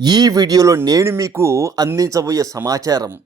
ఈ వీడియోలో నేను మీకు అందించబోయే సమాచారం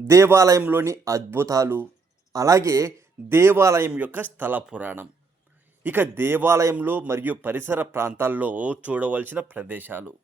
దేవాలయంలోని అద్భుతాలు అలాగే దేవాలయం యొక్క స్థల పురాణం. ఇక దేవాలయంలో మరియు పరిసర ప్రాంతాల్లో చూడవలసిన ప్రదేశాలు.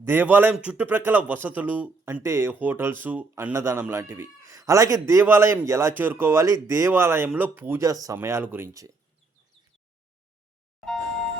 దేవాలయం చుట్టుప్రక్కల వసతులు అంటే హోటల్స్ అన్నదానం లాంటివి. అలాగే దేవాలయం ఎలా చేరుకోవాలి? దేవాలయంలో పూజా సమయాల గురించి.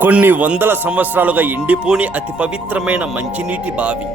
కొన్ని వందల సంవత్సరాలుగా ఎండిపోని అతి పవిత్రమైన మంచినీటి బావి.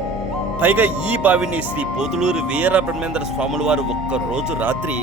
పైగా ఈ బావిని శ్రీ పోతులూరు వీర బ్రహ్మేంద్ర స్వాముల వారు ఒక్క రోజు రాత్రి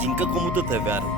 జింక కొమ్ముతో తవ్వారు.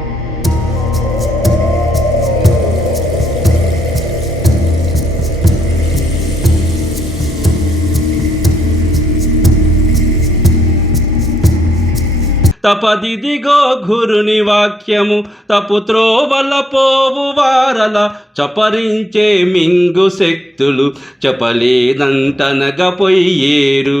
తపదిదిగో గురుని వాక్యము తపుత్రోవల పోవు వారల చపరించే మింగు శక్తులు చపలేదంటనగా పొయ్యేరు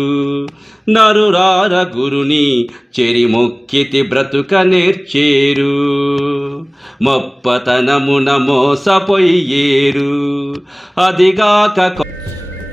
నరురార గురుని చెరిమొక్కితి బ్రతుక నేర్చేరు. మొప్పతనమున మోసపోయేరు అదిగాక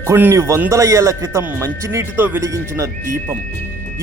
కొన్ని వందల ఏళ్ళ క్రితం మంచినీటితో వెలిగించిన దీపం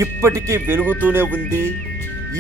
ఇప్పటికీ వెలుగుతూనే ఉంది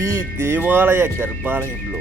ఈ దేవాలయ గర్భాలయంలో.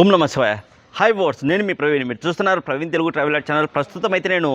ఓం నమ శివాయ. హాయ్ బోర్డ్స్ నేను మీ ప్రవీణ్. మీరు చూస్తున్నారు ప్రవీణ్ తెలుగు ట్రావెల్ ఛానల్. ప్రస్తుతం అయితే నేను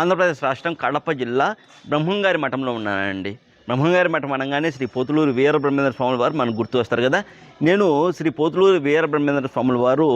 ఆంధ్రప్రదేశ్ రాష్ట్రం కడప జిల్లా బ్రహ్మంగారి మఠంలో ఉన్నానండి. బ్రహ్మంగారి మఠం అనగానే శ్రీ పోతులూరు వీర బ్రహ్మేంద్ర స్వాముల వారు మనకు గుర్తు వస్తారు కదా. నేను శ్రీ పోతులూరు వీర బ్రహ్మేంద్ర స్వాముల వారు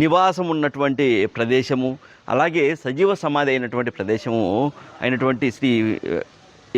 నివాసం ఉన్నటువంటి ప్రదేశము అలాగే సజీవ సమాధి అయినటువంటి ప్రదేశము అయినటువంటి శ్రీ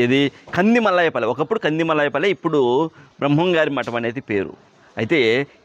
ఇది కందిమల్లాయపల్లె. ఒకప్పుడు కందిమల్లాయపల్లె ఇప్పుడు బ్రహ్మంగారి మఠం అనేది పేరు. అయితే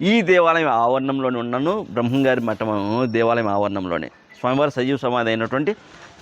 ఈ దేవాలయం ఆవరణంలోనే ఉన్నాను బ్రహ్మంగారి మఠం దేవాలయం ఆవరణంలోనే. స్వామివారి సజీవ సమాధి అయినటువంటి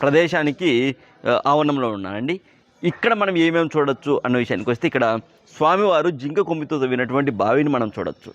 ప్రదేశానికి ఆవరణంలో ఉన్నానండి. ఇక్కడ మనం ఏమేమి చూడొచ్చు అన్న విషయానికి వస్తే ఇక్కడ స్వామివారు జింక కొమ్మితో తవ్వినటువంటి బావిని మనం చూడొచ్చు.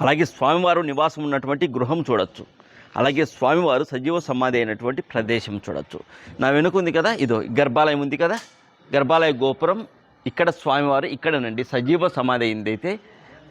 అలాగే స్వామివారు నివాసం ఉన్నటువంటి గృహం చూడొచ్చు. అలాగే స్వామివారు సజీవ సమాధి అయినటువంటి ప్రదేశం చూడొచ్చు. నా వెనుక ఉంది కదా ఇదో గర్భాలయం ఉంది కదా గర్భాలయ గోపురం. ఇక్కడ స్వామివారు ఇక్కడనండి సజీవ సమాధి అయిందైతే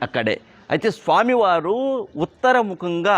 అక్కడే. అయితే స్వామివారు ఉత్తరముఖంగా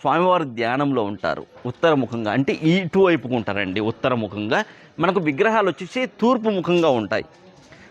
స్వామివారి ధ్యానంలో ఉంటారు ఉత్తరముఖంగా. అంటే ఇటువైపుకు ఉంటారండి ఉత్తరముఖంగా. మనకు విగ్రహాలు వచ్చేసి తూర్పు ముఖంగా ఉంటాయి.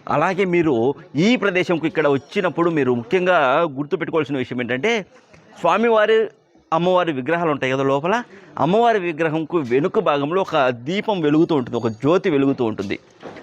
అలాగే మీరు ఈ ప్రదేశంకు ఇక్కడ వచ్చినప్పుడు మీరు ముఖ్యంగా గుర్తుపెట్టుకోవాల్సిన విషయం ఏంటంటే స్వామివారి అమ్మవారి విగ్రహాలు ఉంటాయి కదా లోపల. అమ్మవారి విగ్రహంకు వెనుక భాగంలో ఒక దీపం వెలుగుతూ ఉంటుంది ఒక జ్యోతి వెలుగుతూ ఉంటుంది.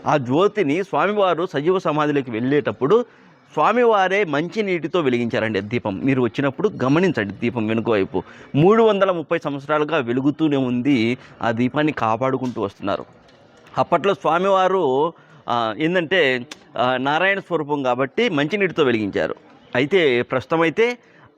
ఆ జ్యోతిని స్వామివారు సజీవ సమాధిలోకి వెళ్ళేటప్పుడు స్వామివారే మంచి నీటితో వెలిగించారండి దీపం. మీరు వచ్చినప్పుడు గమనించండి దీపం వెనుక వైపు. మూడు వందల ముప్పై సంవత్సరాలుగా వెలుగుతూనే ఉంది ఆ దీపాన్ని కాపాడుకుంటూ వస్తున్నారు. అప్పట్లో స్వామివారు ఏంటంటే నారాయణ స్వరూపం కాబట్టి మంచినీటితో వెలిగించారు. అయితే ప్రస్తుతం అయితే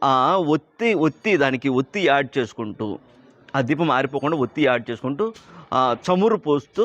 ఆ ఒత్తి ఒత్తి దానికి ఒత్తి యాడ్ చేసుకుంటూ ఆ దీపం ఆరిపోకుండా ఒత్తి యాడ్ చేసుకుంటూ చమురు పోస్తూ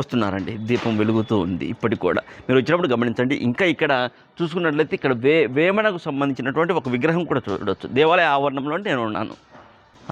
వస్తున్నారండి. దీపం వెలుగుతూ ఉంది ఇప్పటికి కూడా. మీరు వచ్చినప్పుడు గమనించండి ఇంకా ఇక్కడ చూసుకున్నట్లయితే ఇక్కడ వే వేమనకు సంబంధించినటువంటి ఒక విగ్రహం కూడా చూడవచ్చు దేవాలయ ఆవరణంలో నేను ఉన్నాను.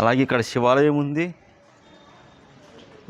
అలాగే ఇక్కడ శివాలయం ఉంది.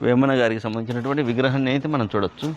వేమన గారికి సంబంధించినటువంటి విగ్రహాన్ని అయితే మనం చూడవచ్చు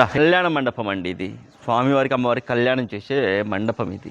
కళ్యాణ మండపం అండి ఇది. స్వామివారికి అమ్మవారికి కళ్యాణం చేసే మండపం ఇది.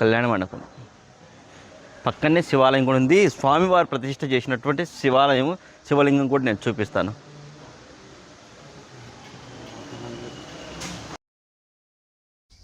కళ్యాణ మండపం. పక్కనే శివాలయం కూడా ఉంది. స్వామివారు ప్రతిష్ఠ చేసినటువంటి శివాలయం శివలింగం కూడా నేను చూపిస్తాను.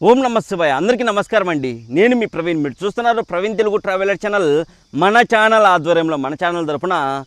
ఓం నమ శివాయ. అందరికీ నమస్కారం అండి. నేను మీ ప్రవీణ్. మీరు చూస్తున్నారు ప్రవీణ్ తెలుగు ట్రావెలర్ ఛానల్. మన ఛానల్ ఆధ్వర్యంలో మన ఛానల్ తరఫున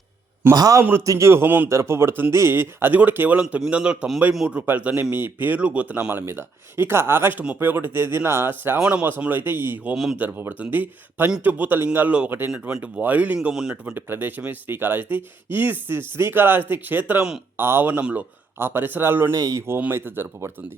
మహామృత్యుంజయ హోమం జరపబడుతుంది. అది కూడా కేవలం తొమ్మిది వందల తొంభై మూడు రూపాయలతోనే మీ పేర్లు గోతనామాల మీద. ఇక ఆగస్టు ముప్పై ఒకటి తేదీన శ్రావణ మాసంలో అయితే ఈ హోమం జరపబడుతుంది. పంచభూత లింగాల్లో ఒకటైనటువంటి వాయులింగం ఉన్నటువంటి ప్రదేశమే శ్రీకాళహస్తి. ఈ శ్రీ- శ్రీకాళహస్తి క్షేత్రం ఆవరణంలో ఆ పరిసరాల్లోనే ఈ హోమం అయితే జరపబడుతుంది.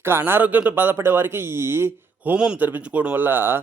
ఇక అనారోగ్యంతో బాధపడే వారికి ఈ హోమం జరిపించుకోవడం వల్ల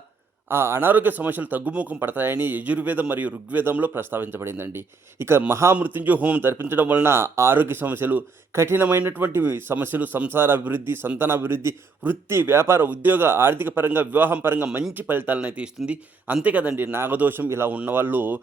ఆ అనారోగ్య సమస్యలు తగ్గుముఖం పడతాయని యజుర్వేదం మరియు ఋగ్వేదంలో ప్రస్తావించబడిందండి. ఇక మహామృత్యుంజయ హోమం జరిపించడం వలన ఆరోగ్య సమస్యలు కఠినమైనటువంటి సమస్యలు సంసార అభివృద్ధి సంతానాభివృద్ధి వృత్తి వ్యాపార ఉద్యోగ ఆర్థిక పరంగా వివాహం పరంగా మంచి ఫలితాలను అయితే ఇస్తుంది. అంతే కదండి నాగదోషం ఇలా ఉన్నవాళ్ళు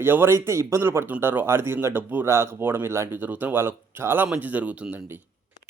ఎవరైతే ఇబ్బందులు పడుతుంటారో ఆర్థికంగా డబ్బు రాకపోవడం ఇలాంటివి జరుగుతున్నాయి. వాళ్ళకు చాలా మంచి జరుగుతుందండి.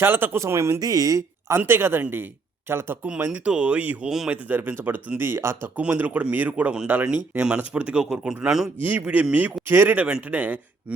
చాలా తక్కువ సమయం ఉంది. అంతే కదండి. చాలా తక్కువ మందితో ఈ హోమం అయితే జరిపించబడుతుంది. ఆ తక్కువ మందిలో కూడా మీరు కూడా ఉండాలని నేను మనస్ఫూర్తిగా కోరుకుంటున్నాను. ఈ వీడియో మీకు చేరిన వెంటనే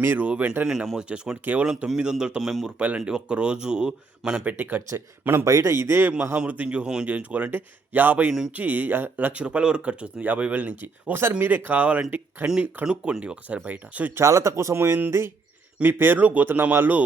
మీరు వెంటనే నమోదు చేసుకోండి. కేవలం తొమ్మిది వందల తొంభై మూడు రూపాయలండి. ఒక్కరోజు మనం పెట్టి ఖర్చు మనం బయట ఇదే మహామృత్యుంజయ హోమం చేయించుకోవాలంటే యాభై నుంచి లక్ష రూపాయల వరకు ఖర్చు అవుతుంది యాభై వేల నుంచి. ఒకసారి మీరే కావాలంటే కన్ని కనుక్కోండి ఒకసారి బయట. సో చాలా తక్కువ సమయం ఉంది. మీ పేర్లు గోతనామాలు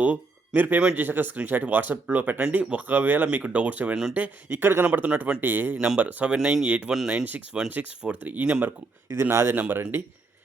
మీరు పేమెంట్ చేశాక స్క్రీన్ షాట్ వాట్సాప్లో పెట్టండి. ఒకవేళ మీకు డౌట్స్ ఏమైనా ఉంటే ఇక్కడ కనబడుతున్నటువంటి number seven nine eight one nine six one six four three ఈ నెంబర్కు ఇది నాదే నెంబర్ అండి.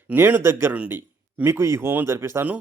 నేను దగ్గరుండి మీకు ఈ హోమం జరిపిస్తాను.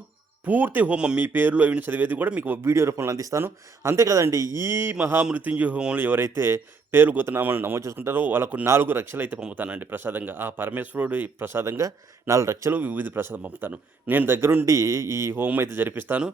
పూర్తి హోమం మీ పేరులో అవి చదివేది కూడా మీకు వీడియో రూపంలో అందిస్తాను. అంతే కదండి ఈ మహామృత్యుంజయ హోమంలో ఎవరైతే పేరు గోతనామాలను నమోదు చేసుకుంటారో వాళ్ళకు నాలుగు రక్షలు అయితే పంపుతానండి ప్రసాదంగా. ఆ పరమేశ్వరుడు ప్రసాదంగా నాలుగు రక్షలు వివిధ ప్రసాదం పంపుతాను. నేను దగ్గరుండి ఈ హోమం అయితే జరిపిస్తాను.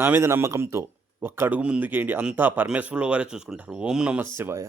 నా మీద నమ్మకంతో ఒక్క అడుగు ముందుకేయండి. అంతా పరమేశ్వరుల వారే చూసుకుంటారు. ఓం నమ శివాయ.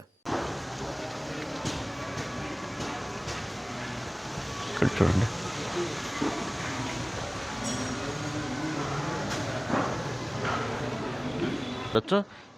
ఇక్కడ చూడండి.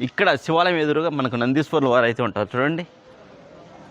ఇక్కడ శివాలయం ఎదురుగా మనకు నందీశ్వర్ల వారు అయితే ఉంటారు. చూడండి.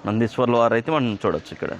నందీశ్వర్ల వారు అయితే మనం చూడొచ్చు ఇక్కడ.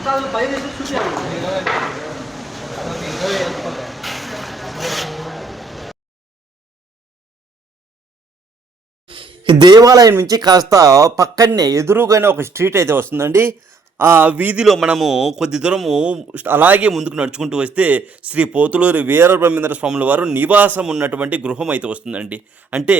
ఈ దేవాలయం నుంచి కాస్త పక్కనే ఎదురుగానే ఒక స్ట్రీట్ అయితే వస్తుందండి. ఆ వీధిలో మనము కొద్ది దూరము అలాగే ముందుకు నడుచుకుంటూ వస్తే శ్రీ పోతులూరి వీరబ్రహ్మేంద్ర స్వాముల వారు నివాసం ఉన్నటువంటి గృహం అయితే వస్తుందండి. అంటే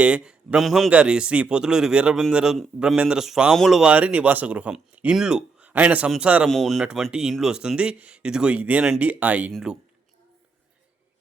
బ్రహ్మం గారి శ్రీ పోతులూరి వీర బ్రహ్మేంద్ర బ్రహ్మేంద్ర స్వాముల వారి నివాస గృహం. ఇండ్లు ఆయన సంసారము ఉన్నటువంటి ఇండ్లు వస్తుంది. ఇదిగో ఇదేనండి ఆ ఇండ్లు.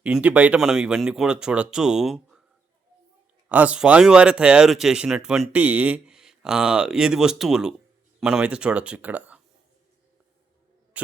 ఇంటి బయట మనం ఇవన్నీ కూడా చూడొచ్చు. ఆ స్వామివారే తయారు చేసినటువంటి ఏది వస్తువులు మనమైతే చూడొచ్చు ఇక్కడ.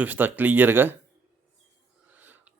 చూపిస్తా క్లియర్గా.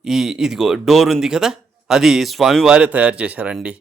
ఈ ఇదిగో డోర్ ఉంది కదా? అది స్వామివారే తయారు చేశారండి.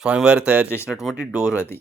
స్వామివారే తయారు చేసినటువంటి డోర్ అది.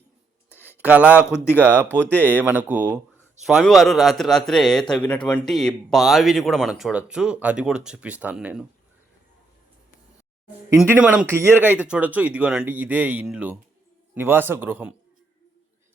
ఇక అలా కొద్దిగా పోతే మనకు స్వామివారు రాత్రి రాత్రే తవ్వినటువంటి బావిని కూడా మనం చూడొచ్చు. అది కూడా చూపిస్తాను నేను. ఇంటిని మనం క్లియర్గా అయితే చూడొచ్చు. ఇదిగోనండి ఇదే ఇండ్లు నివాస గృహం.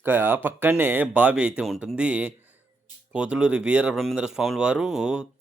ఇక పక్కనే బావి అయితే ఉంటుంది. పోతులూరి వీర బ్రహ్మేంద్ర స్వాముల వారు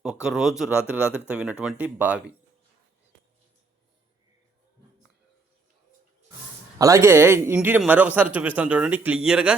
ఒక్కరోజు రాత్రి రాత్రి తవ్వినటువంటి బావి. అలాగే ఇంటిని మరొకసారి చూపిస్తాను చూడండి క్లియర్గా.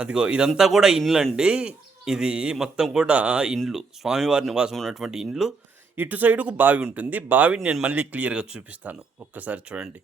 అదిగో ఇదంతా కూడా ఇండ్లు అండి ఇది మొత్తం కూడా ఇండ్లు. స్వామివారి నివాసం ఉన్నటువంటి ఇండ్లు. ఇటు సైడుకు బావి ఉంటుంది. బావిని నేను మళ్ళీ క్లియర్గా చూపిస్తాను. ఒక్కసారి చూడండి.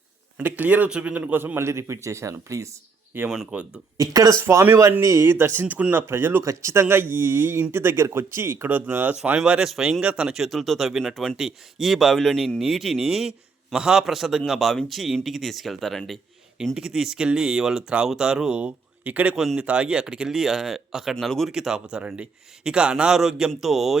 అంటే క్లియర్గా చూపించడం కోసం మళ్ళీ రిపీట్ చేశాను. ప్లీజ్ ఏమనుకోవద్దు. ఇక్కడ స్వామివారిని దర్శించుకున్న ప్రజలు ఖచ్చితంగా ఈ ఇంటి దగ్గరకు వచ్చి ఇక్కడ స్వామివారే స్వయంగా తన చేతులతో తవ్వినటువంటి ఈ బావిలోని నీటిని మహాప్రసాదంగా భావించి ఇంటికి తీసుకెళ్తారండి. ఇంటికి తీసుకెళ్ళి వాళ్ళు త్రాగుతారు. ఇక్కడే కొన్ని తాగి అక్కడికి వెళ్ళి అక్కడ నలుగురికి తాపుతారండి. ఇక అనారోగ్యంతో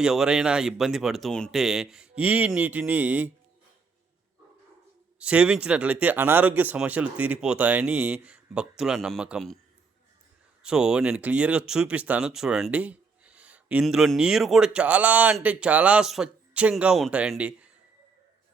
ఎవరైనా ఇబ్బంది పడుతూ ఉంటే ఈ నీటిని సేవించినట్లయితే అనారోగ్య సమస్యలు తీరిపోతాయని భక్తుల నమ్మకం. సో నేను క్లియర్గా చూపిస్తాను చూడండి. ఇందులో నీరు కూడా చాలా అంటే చాలా స్వచ్ఛంగా ఉంటాయండి.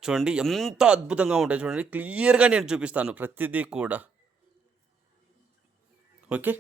చూడండి ఎంత అద్భుతంగా ఉంటాయి చూడండి. క్లియర్గా నేను చూపిస్తాను ప్రతిదీ కూడా. ఓకే?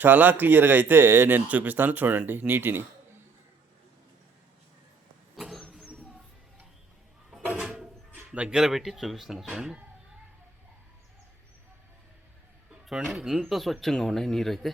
చాలా క్లియర్గా అయితే నేను చూపిస్తాను చూడండి నీటిని. దగ్గర పెట్టి చూపిస్తాను చూడండి. చూడండి ఎంత స్వచ్ఛంగా ఉన్నాయి నీరు అయితే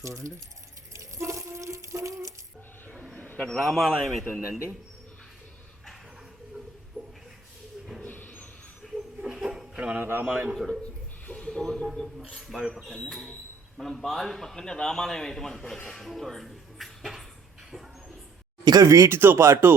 చూడండి. ఇక్కడ రామాలయం అయితే ఉందండి. ఇక్కడ మనం రామాలయం చూడొచ్చు. బావి పక్కనే. మనం బావి పక్కనే రామాలయం అయితే మనం చూడొచ్చు చూడండి. ఇక వీటితో పాటు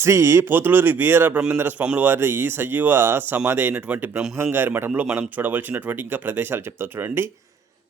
శ్రీ పోతులూరి వీర బ్రహ్మేంద్ర స్వాముల వారి సజీవ సమాధి అయినటువంటి బ్రహ్మంగారి మఠంలో మనం చూడవలసినటువంటి ఇంకా ప్రదేశాలు చెప్తా చూడండి.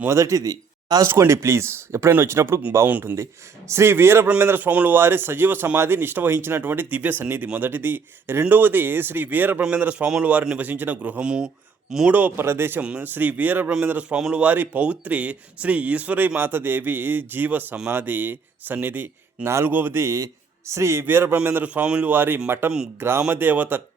మొదటిది రాసుకోండి ప్లీజ్. ఎప్పుడైనా వచ్చినప్పుడు బాగుంటుంది. శ్రీ వీరబ్రహ్మేంద్ర స్వాముల వారి సజీవ సమాధి నిష్ట వహించినటువంటి దివ్య సన్నిధి మొదటిది. రెండవది శ్రీ వీర బ్రహ్మేంద్ర స్వాముల వారు నివసించిన గృహము. మూడవ ప్రదేశం శ్రీ వీర బ్రహ్మేంద్ర స్వాముల వారి పౌత్రి శ్రీ ఈశ్వరీ మాతదేవి జీవ సమాధి సన్నిధి. నాలుగవది శ్రీ వీరబ్రహ్మేంద్ర స్వాముల వారి మఠం గ్రామదేవత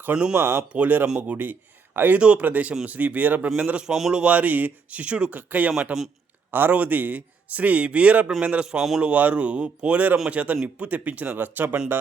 కనుమ పోలేరమ్మ గుడి. ఐదవ ప్రదేశం శ్రీ వీరబ్రహ్మేంద్ర స్వాముల వారి శిష్యుడు కక్కయ్య మఠం. ఆరవది శ్రీ వీర బ్రహ్మేంద్ర స్వాముల వారు పోలేరమ్మ చేత నిప్పు తెప్పించిన రచ్చబండ.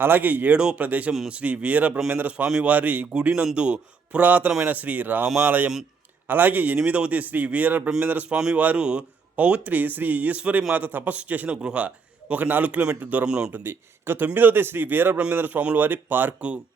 అలాగే ఏడవ ప్రదేశం శ్రీ వీర బ్రహ్మేంద్ర స్వామి వారి గుడినందు పురాతనమైన శ్రీ రామాలయం. అలాగే ఎనిమిదవది శ్రీ వీరబ్రహ్మేంద్ర స్వామి వారు పౌత్రి శ్రీ ఈశ్వరి మాత తపస్సు చేసిన గృహ. ఒక నాలుగు కిలోమీటర్ల దూరంలో ఉంటుంది. ఇక తొమ్మిదవది శ్రీ వీర బ్రహ్మేంద్ర స్వాముల వారి పార్కు.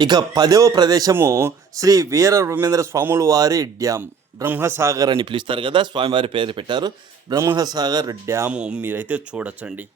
ఇక పదవ ప్రదేశము శ్రీ వీర బ్రహ్మేంద్ర స్వాముల వారి డ్యామ్. బ్రహ్మసాగర్ అని పిలుస్తారు కదా స్వామివారి పేరు పెట్టారు. బ్రహ్మసాగర్ డ్యాము మీరైతే చూడొచ్చండి.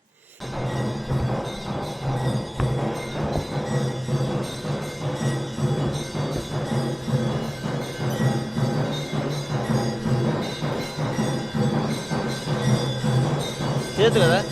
చేయొచ్చు కదా?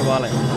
శివాలయం.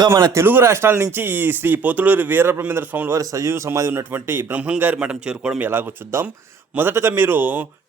ఇక మన తెలుగు రాష్ట్రాల నుంచి ఈ శ్రీ పోతులూరి వీరబ్రహ్మేంద్ర స్వామి వారి సజీవ సమాధి ఉన్నటువంటి బ్రహ్మంగారి మఠం చేరుకోవడం ఎలాగో చూద్దాం. మొదటగా మీరు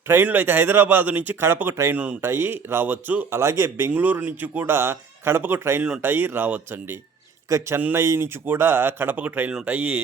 ట్రైన్లో అయితే హైదరాబాద్ నుంచి కడపకు ట్రైన్లు ఉంటాయి రావచ్చు. అలాగే బెంగళూరు నుంచి కూడా కడపకు ట్రైన్లు ఉంటాయి రావచ్చండి. ఇక చెన్నై నుంచి కూడా కడపకు ట్రైన్లు ఉంటాయి.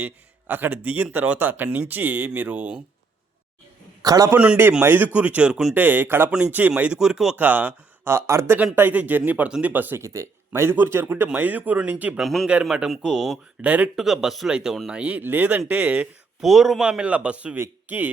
అక్కడ దిగిన తర్వాత అక్కడి నుంచి మీరు కడప నుండి మైదుకూరు చేరుకుంటే కడప నుంచి మైదుకూరుకి ఒక అర్ధ గంట అయితే జర్నీ పడుతుంది బస్సు ఎక్కితే. మైదుకూరు చేరుకుంటే మైదుకూరు నుంచి బ్రహ్మంగారి మఠంకు డైరెక్ట్గా బస్సులు అయితే ఉన్నాయి. లేదంటే పూర్వమామిళ్ళ బస్సు ఎక్కి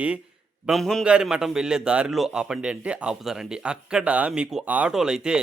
బ్రహ్మంగారి మఠం వెళ్ళే దారిలో ఆపండి అంటే ఆపుతారండి. అక్కడ మీకు ఆటోలు అయితే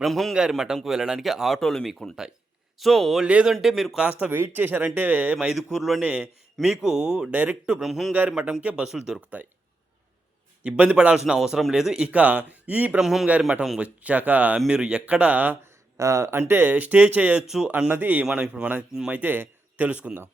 బ్రహ్మంగారి మఠంకు వెళ్ళడానికి ఆటోలు మీకు ఉంటాయి సో లేదంటే మీరు కాస్త వెయిట్ చేశారంటే మైదుకూరులోనే మీకు డైరెక్ట్ బ్రహ్మంగారి మఠంకే బస్సులు దొరుకుతాయి. ఇబ్బంది పడాల్సిన అవసరం లేదు. ఇక ఈ బ్రహ్మం గారి మఠం వచ్చాక మీరు ఎక్కడ అంటే స్టే చేయొచ్చు అన్నది మనం ఇప్పుడు మనం అయితే తెలుసుకుందాం.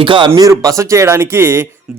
ఇక మీరు బస చేయడానికి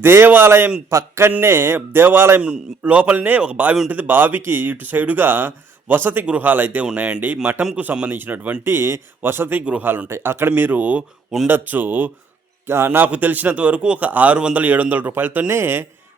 దేవాలయం పక్కనే దేవాలయం లోపలనే ఒక బావి ఉంటుంది. బావికి ఇటు సైడుగా వసతి గృహాలు అయితే ఉన్నాయండి. మఠంకు సంబంధించినటువంటి వసతి గృహాలు ఉంటాయి. అక్కడ మీరు ఉండొచ్చు. నాకు తెలిసినంత వరకు ఒక ఆరు వందల ఏడు వందల రూపాయలతోనే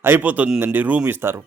అయిపోతుందండి రూమ్ ఇస్తారు.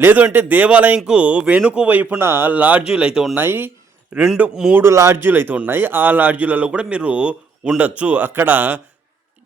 లేదు అంటే దేవాలయంకు వెనుక వైపున లాడ్జీలు అయితే ఉన్నాయి. రెండు మూడు లాడ్జీలు అయితే ఉన్నాయి. ఆ లాడ్జీలలో కూడా మీరు ఉండొచ్చు. అక్కడ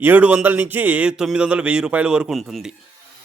ఏడు వందల నుంచి తొమ్మిది వందల వెయ్యి రూపాయల వరకు ఉంటుంది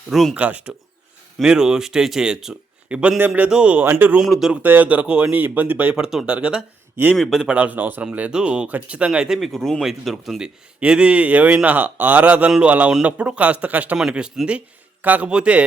రూమ్ కాస్ట్. మీరు స్టే చేయొచ్చు. ఇబ్బంది ఏం లేదు. అంటే రూమ్లు దొరుకుతాయో దొరకవు అని ఇబ్బంది భయపడుతూ ఉంటారు కదా. ఏమి ఇబ్బంది పడాల్సిన అవసరం లేదు. ఖచ్చితంగా అయితే మీకు రూమ్ అయితే దొరుకుతుంది. ఏది ఏవైనా ఆరాధనలు అలా ఉన్నప్పుడు కాస్త కష్టం అనిపిస్తుంది. కాకపోతే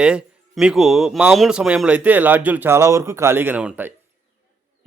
మీకు మామూలు సమయంలో అయితే లాడ్జులు చాలా వరకు ఖాళీగానే ఉంటాయి.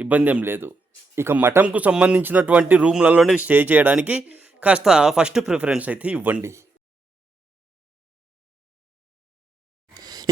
ఇబ్బంది ఏం లేదు. ఇక మఠంకు సంబంధించినటువంటి రూమ్లలోనే స్టే చేయడానికి కాస్త ఫస్ట్ ప్రిఫరెన్స్ అయితే ఇవ్వండి.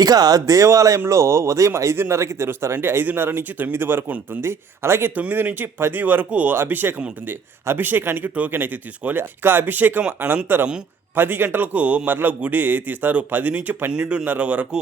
ఇక దేవాలయంలో ఉదయం ఐదున్నరకి తెరుస్తారండి. ఐదున్నర నుంచి తొమ్మిది వరకు ఉంటుంది. అలాగే తొమ్మిది నుంచి పది వరకు అభిషేకం ఉంటుంది. అభిషేకానికి టోకెన్ అయితే తీసుకోవాలి. ఇక అభిషేకం అనంతరం పది గంటలకు మరల గుడి తీస్తారు. పది నుంచి పన్నెండున్నర వరకు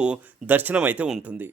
దర్శనం అయితే ఉంటుంది.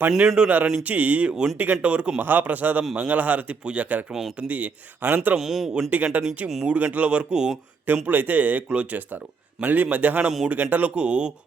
పన్నెండున్నర నుంచి ఒంటి గంట వరకు మహాప్రసాదం మంగళహారతి పూజా కార్యక్రమం ఉంటుంది. అనంతరం ఒంటి గంట నుంచి మూడు గంటల వరకు టెంపుల్ అయితే క్లోజ్ చేస్తారు. మళ్ళీ మధ్యాహ్నం మూడు గంటలకు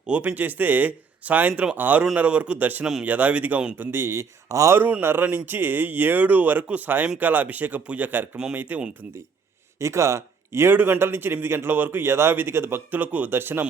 ఓపెన్ చేస్తే సాయంత్రం ఆరున్నర వరకు దర్శనం యథావిధిగా ఉంటుంది. ఆరున్నర నుంచి ఏడు వరకు సాయంకాల అభిషేక పూజ కార్యక్రమం అయితే ఉంటుంది. ఇక ఏడు గంటల నుంచి ఎనిమిది గంటల వరకు యథావిధిగా భక్తులకు దర్శనం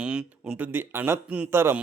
ఉంటుంది. అనంతరం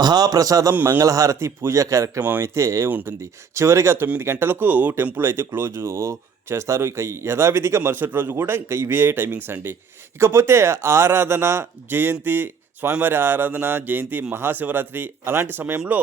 మహాప్రసాదం మంగళహారతి పూజా కార్యక్రమం అయితే ఉంటుంది. చివరిగా తొమ్మిది గంటలకు టెంపుల్ అయితే క్లోజు చేస్తారు. ఇక యథావిధిగా మరుసటి రోజు కూడా ఇంకా ఇవే టైమింగ్స్ అండి. ఇకపోతే ఆరాధన జయంతి స్వామివారి ఆరాధన జయంతి మహాశివరాత్రి అలాంటి సమయంలో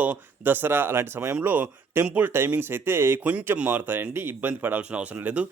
దసరా అలాంటి సమయంలో టెంపుల్ టైమింగ్స్ అయితే కొంచెం మారుతాయండి. ఇబ్బంది పడాల్సిన అవసరం లేదు.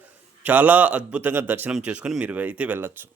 చాలా అద్భుతంగా దర్శనం చేసుకుని మీరు అయితే వెళ్ళొచ్చు.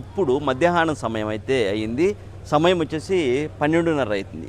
ఇప్పుడు మధ్యాహ్నం సమయం అయితే అయింది. సమయం వచ్చేసి పన్నెండున్నర అవుతుంది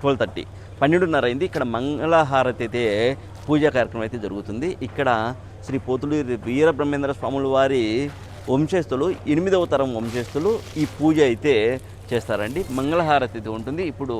ట్వెల్వ్ థర్టీ. పన్నెండున్నర అయింది. ఇక్కడ మంగళహారతి అయితే పూజా కార్యక్రమం అయితే జరుగుతుంది. ఇక్కడ శ్రీ పోతులూరి వీర బ్రహ్మేంద్ర స్వాముల వారి వంశస్థులు ఎనిమిదవ తరం వంశస్థులు ఈ పూజ అయితే చేస్తారండి. మంగళహారతి అయితే ఉంటుంది. ఇప్పుడు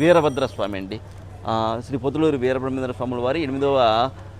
వీరభద్ర స్వామి అండి. శ్రీ పొతులూరి వీరబ్రహ్మేంద్ర స్వాముల వారి ఎనిమిదవ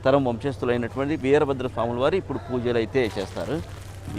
తరం వంశస్థులైనటువంటి వీరభద్ర స్వాముల వారు ఇప్పుడు పూజలు అయితే చేస్తారు.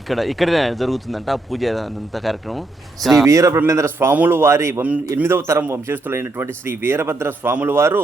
ఇక్కడ ఇక్కడే జరుగుతుందంట ఆ పూజ అంత కార్యక్రమం. శ్రీ వీరబ్రహ్మేంద్ర స్వాములు వారి వం ఎనిమిదవ తరం వంశస్థులైనటువంటి శ్రీ వీరభద్ర స్వాముల వారు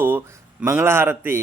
మంగళహారతి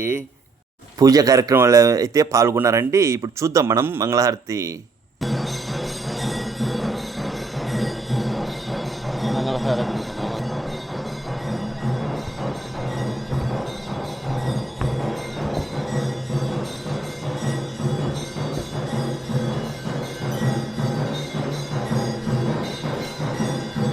పూజ కార్యక్రమాలు అయితే పాల్గొన్నారండి. ఇప్పుడు చూద్దాం మనం మంగళహారతి మంగళహారతి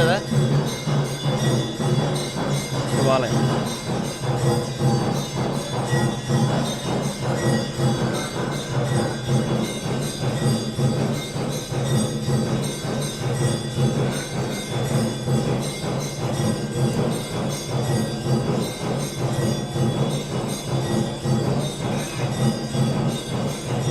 కదా? శివాలయం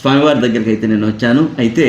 స్వామివారి దగ్గరికి అయితే నేను వచ్చాను. అయితే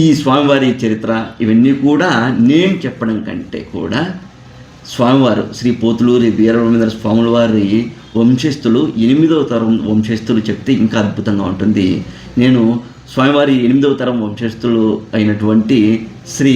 ఈ స్వామివారి చరిత్ర ఇవన్నీ కూడా నేను చెప్పడం కంటే కూడా స్వామివారు శ్రీ పోతులూరి వీరరవీంద్ర స్వాముల వారి వంశస్థులు ఎనిమిదవ తరం వంశస్థులు చెప్తే ఇంకా అద్భుతంగా ఉంటుంది. నేను స్వామివారి ఎనిమిదవ తరం వంశస్థులు అయినటువంటి శ్రీ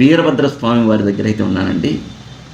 వీరభద్ర స్వామి వారి దగ్గర అయితే ఉన్నానండి.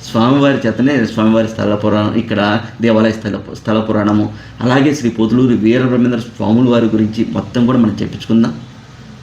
స్వామివారి చేతనే స్వామివారి స్థల పురాణం ఇక్కడ దేవాలయ స్థల స్థల పురాణము అలాగే శ్రీ పోతులూరి వీరబ్రహ్మేంద్ర స్వాముల వారి గురించి మొత్తం కూడా మనం చెప్పించుకుందాం.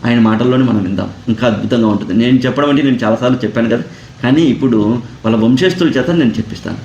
ఆయన మాటల్లోనే మనం విందాం. ఇంకా అద్భుతంగా ఉంటుంది. నేను చెప్పడం అంటే నేను చాలాసార్లు చెప్పాను కదా. కానీ ఇప్పుడు వాళ్ళ వంశస్థుల చేత నేను చెప్పిస్తాను.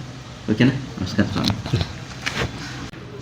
ఓకేనా? నమస్కారం స్వామి.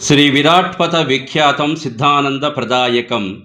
శ్రీ విరాట్పథ విఖ్యాతం సిద్ధానంద ప్రదాయకం.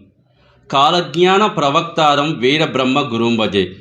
కాలజ్ఞాన ప్రవక్తారం వీరబ్రహ్మ గురుంభజే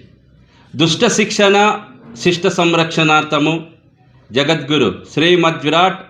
దుష్ట శిక్షణ శిష్ట సంరక్షణార్థము జగద్గురు శ్రీమద్విరాట్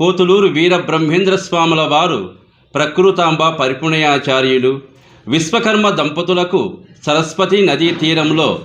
పోతులూరు వీరబ్రహ్మేంద్ర స్వాముల వారు ప్రకృతాంబ పరిపుణయాచార్యులు. విశ్వకర్మ దంపతులకు సరస్వతి నదీ తీరంలో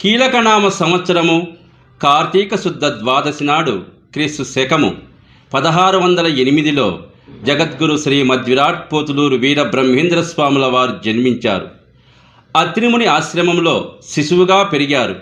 కీలకనామ సంవత్సరము కార్తీక శుద్ధ ద్వాదశి నాడు క్రీస్తు శకము. పదహారు వందల ఎనిమిదిలో జగద్గురు శ్రీ మధ్విరాట్ పోతులూరు వీర బ్రహ్మేంద్ర స్వాముల వారు జన్మించారు. అత్రిముని ఆశ్రమంలో శిశువుగా పెరిగారు.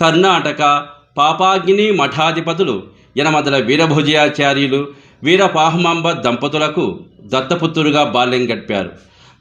కర్ణాటక పాపాగ్ని మఠాధిపతులు యనమదల వీరభుజయాచార్యులు వీరపాహమాంబ దంపతులకు దత్తపుత్రుడుగా బాల్యం గడిపారు.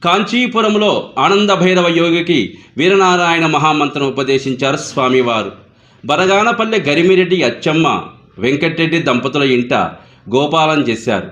కాంచీపురంలో ఆనంద భైరవ యోగికి వీరనారాయణ మహామంత్రం ఉపదేశించారు స్వామివారు. బరగానపల్లె గరిమిరెడ్డి అచ్చమ్మ వెంకటరెడ్డి దంపతుల ఇంట గోపాలం చేశారు.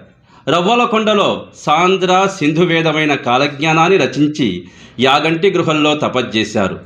రవ్వలకొండలో సాంద్ర సింధు వేదమైన కాలజ్ఞానాన్ని రచించి యాగంటి గృహంలో తపజ్జేశారు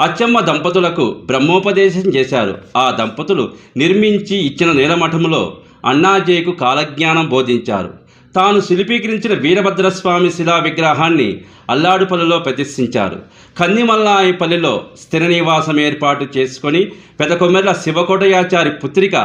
అచ్చమ్మ దంపతులకు బ్రహ్మోపదేశం చేశారు. ఆ దంపతులు నిర్మించి ఇచ్చిన నీలమఠములో అన్నాజేకు కాలజ్ఞానం బోధించారు. తాను శిల్పీకరించిన వీరభద్రస్వామి శిలా విగ్రహాన్ని అల్లాడుపల్లిలో ప్రతిష్ఠించారు. కందిమల్లాయిపల్లిలో స్థిర నివాసం ఏర్పాటు చేసుకొని పెదకొమ్మెర్ల శివకోటయాచారి పుత్రిక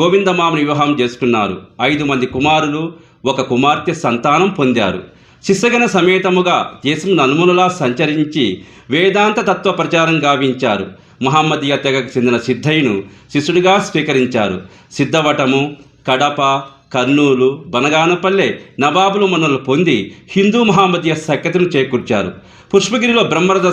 గోవిందమామని వివాహం చేసుకున్నారు. ఐదు మంది కుమారులు ఒక కుమార్తె సంతానం పొందారు. శిశగన సమేతముగా దేశం నలుమూలలా సంచరించి వేదాంత తత్వ ప్రచారం గావించారు. మహమ్మదీయ తెగకు చెందిన సిద్ధయ్యను శిష్యుడిగా స్వీకరించారు. సిద్ధవటము కడప కర్నూలు బనగానపల్లె నవాబులు మనలు పొంది హిందూ మహామతీయ సఖ్యతను చేకూర్చారు. పుష్పగిరిలో బ్రహ్మరథ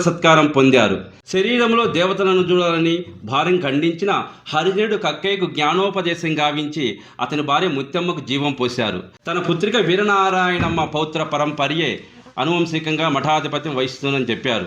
సత్కారం పొందారు. శరీరంలో దేవతలను చూడాలని భార్యం ఖండించిన హరిజనుడు కక్కయ్యకు జ్ఞానోపదేశం గావించి అతని భార్య ముత్యమ్మకు జీవం పోశారు. తన పుత్రిక వీరనారాయణమ్మ పౌత్ర పరంపర్యే అనువంశికంగా మఠాధిపత్యం వహిస్తుందని చెప్పారు.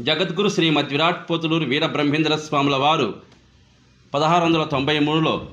జగద్గురు శ్రీమద్ విరాట్ పోతులూరు వీరబ్రహ్మేంద్ర స్వాముల వారు పదహారు వందల తొంభై మూడులో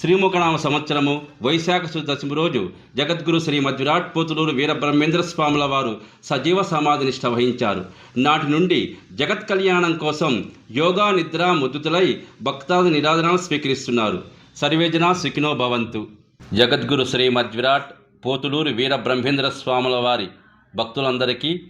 శ్రీముఖనామ సంవత్సరము వైశాఖ దశమి రోజు జగద్గురు శ్రీ విరాట్ పోతులూరు వీరబ్రహ్మేంద్ర స్వాముల వారు సజీవ సమాధి నిష్ట వహించారు. నాటి నుండి జగత్ కళ్యాణం కోసం యోగా నిద్ర ముద్దుతులై భక్తాది నిరాధనాలు స్వీకరిస్తున్నారు. సర్వేజన సుఖినో భవంతు. జగద్గురు శ్రీ విరాట్ పోతులూరు వీర బ్రహ్మేంద్ర స్వాముల వారి భక్తులందరికీ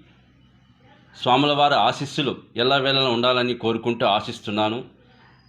స్వాముల వారి ఆశీస్సులు ఎల్లవేళలా ఉండాలని కోరుకుంటూ ఆశిస్తున్నాను.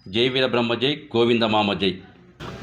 జై వీరబ్రహ్మ జై గోవిందమామ జై.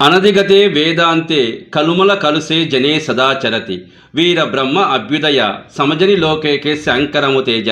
అనధిగతే వేదాంతే కలుమల కలుసే జనే సదాచరతి. వీర బ్రహ్మ అభ్యుదయ సమజని లోకేకే శంకరము తేజ.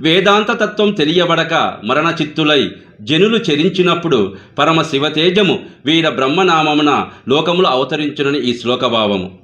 వేదాంత తత్వం తెలియబడక మరణ చిత్తులై జనులు చెరించినప్పుడు పరమ శివతేజము వీర బ్రహ్మనామమున లోకములు అవతరించునని ఈ శ్లోకభావము.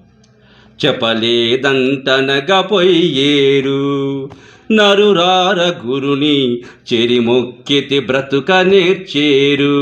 చెప్పలేదంతనగపోయేరు పొయ్యేరు నరురార గురుని చెరిమొక్కితి బ్రతుక నేర్చేరు.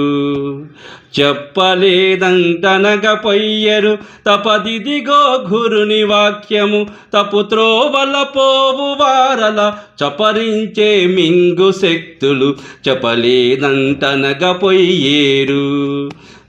చెప్పలేదంటనగపయ్యరు. తపదిదిగో గురుని వాక్యము తపు త్రోవల పోవు వారల చపరించే మింగు శక్తులు చెప్పలేదంటనగా పొయ్యేరు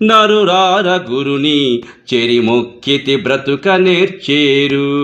నరురార గురుని చెరి ముక్కితి బ్రతుక నేర్చేరు.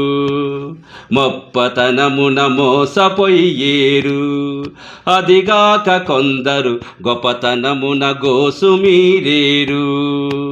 మొప్పతనమున మోసపోయేరు అదిగాక కొందరు గొప్పతనమున గోసు మీరేరు.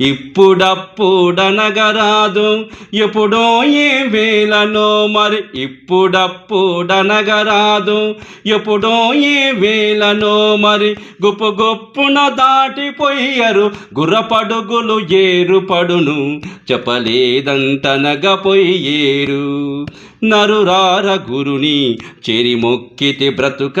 ఇప్పుడప్పుడనగరాదు. ఎప్పుడో ఏ వేళనో మరి ఇప్పుడప్పుడనగరాదు. ఎప్పుడో ఏ వేళనో మరి గొప్ప గొప్పున దాటిపోయారు. గుర్రపడుగులు ఏరుపడును. పడును చెప్పలేదంటనగా పోయేరు నరురార గురుని చెరి మొక్కితి బ్రతుక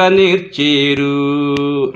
నేర్చేరు.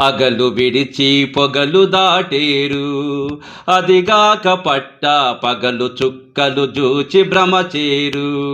అగలు విడిచి పొగలు దాటేరు. అదిగాక పట్ట పగలు చుక్కలు చూచి భ్రమచేరు.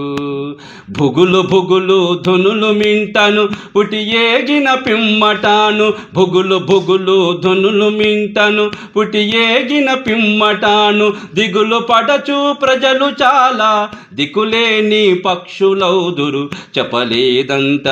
భుగులు భుగులు ధునులు మింటను పుటి ఏగిన పిమ్మటాను. భుగులు భుగులు ధునులు మింటను పుటి ఏగిన పిమ్మటాను. దిగులు పడచు ప్రజలు చాలా దిక్కులేని పక్షులౌదురు. చెప్పలేదంతనగపోయేరు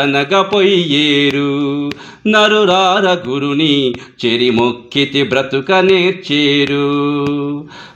నరురార గురుని చెరిమొక్కితి బ్రతుక నేర్చేరు.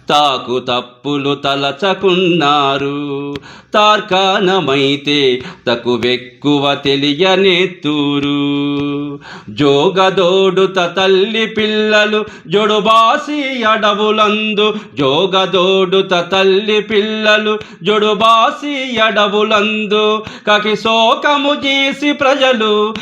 తాకు తప్పులు తలచకున్నారు. తార్కాణమైతే తకువెక్కువ తెలియనెత్తూరు జోగదోడుత తల్లి పిల్లలు జొడుబాసి అడవులందు. జోగదోడుత తల్లి పిల్లలు జొడుబాసి అడవులందు. కకి శోకము చేసి ప్రజలు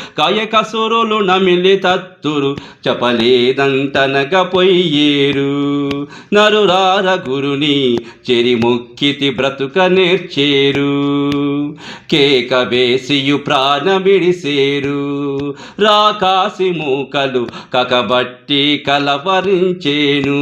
కయకసురులు నమిలి తత్తురు. చెప్పలేదంటనగ పొయ్యేరు. నరురా నరురార గురుని చెరిముక్కితి బ్రతుక నేర్చేరు. కేక వేసియు ప్రాణమిడిసేరు రాకాసి మూకలు కకబట్టి కలవరించేను.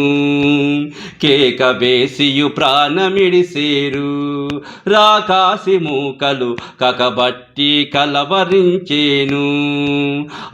కేక వేసియు ప్రాణమిడిసేరు రాకాసి మూకలు కకబట్టి కలవరించేను.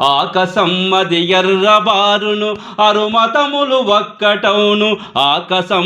ఆకసమ్మది ఎర్రబారును అరుమతములు ఒక్కటౌను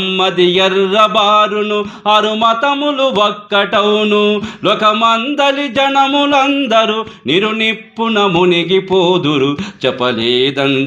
ఆకసమ్మది ఎర్రబారును అరుమతములు ఒక్కటౌను లోకమందలి జనములందరూ నిరునిప్పున మునిగిపోదురు. చెప్పలేదంటనగపోయేరు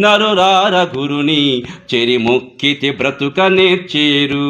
నరురార గురుని చెరిముక్కితి బ్రతుక నేర్చేరు.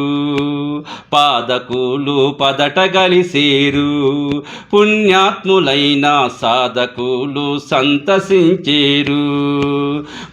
పాదకులు పదట గలిసేరు. పుణ్యాత్ములైన సాధకులు సంతసించేరు.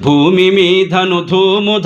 భూమి మీదను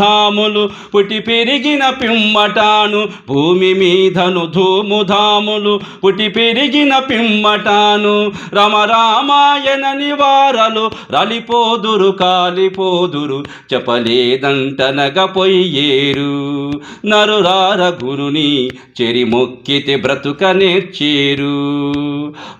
ధూముధాములు పుటి పెరిగిన పిమ్మటాను భూమి మీదను ధూముధాములు పుటి పెరిగిన పిమ్మటాను రమ రామాయణ నివారలు రలిపోదురు కాలిపోదురు చెప్పలేదంటనగా పొయ్యేరు. నరురార గురుని చెరి మొక్కితే బ్రతుక నేర్చేరు.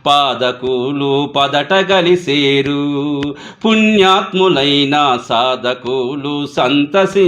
పాదకులు పదట గలిసేరు. పుణ్యాత్ములైన సాధకులు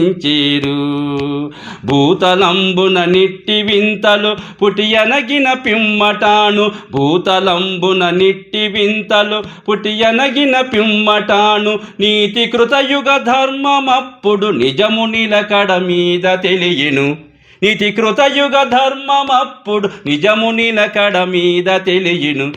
సంతసించేరు భూతలంబున నిట్టి వింతలు పుటియనగిన పిమ్మటాను. భూతలంబున నిట్టి వింతలు పుటియనగిన పిమ్మటాను. నీతి కృతయుగ ధర్మమప్పుడు నిజము నిలకడ మీద తెలియను. నీతి కృతయుగ ధర్మమప్పుడు నిజము నిలకడ మీద తెలియను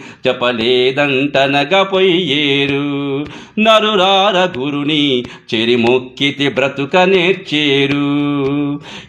చెప్పలేదంటనగా పొయ్యేరు. నరురార గురుని చెరిమొక్కితి బ్రతుక నేర్చేరు.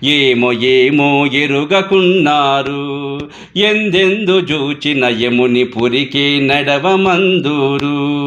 ఏమో ఏమో ఎరుగకున్నారు ఎందెందు జూచిన యముని పురికే నడవమందురు.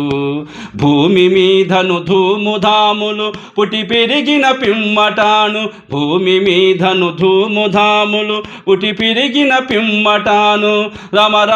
భూమి మీధను ధూముధాములు పుటి పెరిగిన పిమ్మటాను. భూమి మీధను ధూముధాములు పుటి పెరిగిన పిమ్మటాను. రమ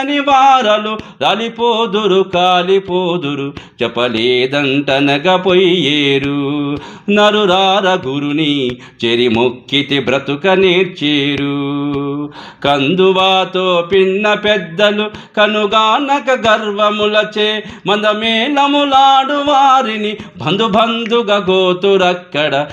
నివారలు వారలు కాలిపోదురు చెప్పలేదంటనగపోయేరు నరురార గురుని చెరి మొక్కితి బ్రతుక నేర్చేరు. కందువాతో పిన్న పెద్దలు కనుగానక గర్వములచే మందమేళములాడు వారిని బంధుబంధుగా గోతురక్కడ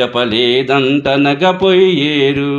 చెప్పలేదంటనగపోయేరు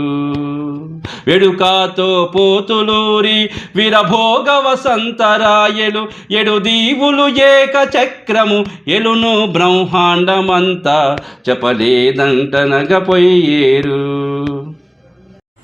వెడుకాతో పోతులూరి విరభోగ వసంతరాయలు ఎడు దీవులు ఏక చక్రము ఎలును బ్రహ్మాండమంతా చెప్పలేదంటనగపోయేరు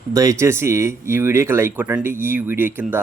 దయచేసి ఈ వీడియోకి లైక్ కొట్టండి ఈ వీడియో కింద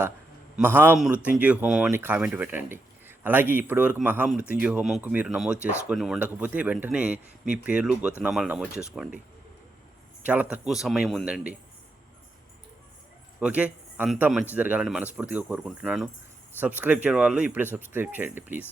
మహామృత్యుంజయ హోమం అని కామెంట్ పెట్టండి. అలాగే ఇప్పటివరకు మహామృత్యుంజయ హోమంకు మీరు నమోదు చేసుకొని ఉండకపోతే వెంటనే మీ పేర్లు గోతనామాలు నమోదు చేసుకోండి. చాలా తక్కువ సమయం ఉందండి. ఓకే? అంతా మంచి జరగాలని మనస్ఫూర్తిగా కోరుకుంటున్నాను. సబ్స్క్రైబ్ చేయని వాళ్ళు ఇప్పుడే సబ్స్క్రైబ్ చేయండి ప్లీజ్.